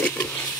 ഇതാണ് ഒളിവ് ചെയ്യുന്നത്